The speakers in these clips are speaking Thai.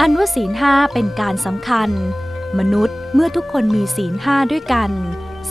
อันว่าศีลห้าเป็นการสำคัญ มนุษย์เมื่อทุกคนมีศีลห้าด้วยกัน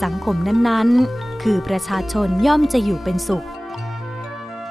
สังคมนั้นๆ คือประชาชนย่อมจะอยู่เป็นสุข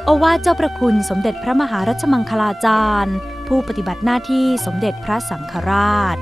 โอวาทเจ้าประคุณสมเด็จพระมหารัชมังคลาจารย์ ผู้ปฏิบัติหน้าที่สมเด็จพระสังฆราช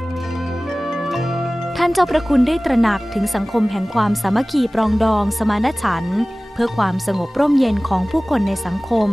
ท่านเจ้าประคุณได้ตระหนักถึงสังคมแห่งความสามัคคีปรองดองสมานฉันท์เพื่อความสงบร่มเย็นของผู้คนในสังคม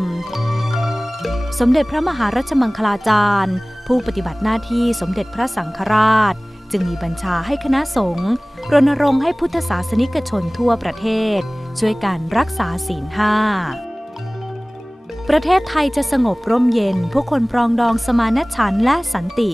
สมเด็จพระมหารัชมังคลาจารย์ ผู้ปฏิบัติหน้าที่สมเด็จพระสังฆราช จึงมีบัญชาให้คณะสงฆ์รณรงค์ให้พุทธศาสนิกชนทั่วประเทศ ช่วยกันรักษาศีลห้าประเทศไทยจะสงบร่มเย็น ผู้คนปรองดองสมานฉันท์และสันติ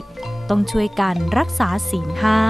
ต้องช่วยกันรักษาศีลห้า